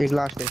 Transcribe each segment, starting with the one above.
एक लास्ट है।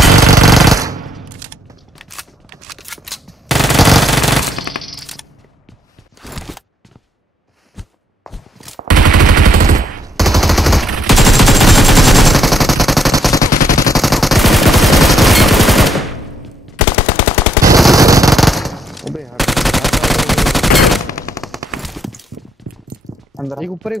अंदर एक ऊपर एक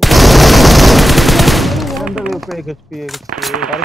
ऊपर एक एचपी एक एचपी अरे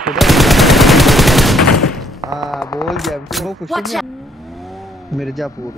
हाँ? बोल दिया वो नहीं मिर्जापुर।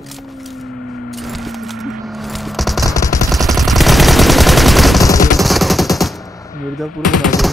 मिर्जापुर दिया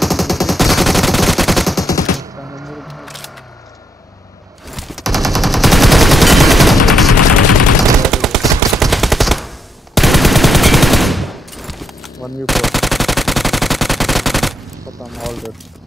वन some orders.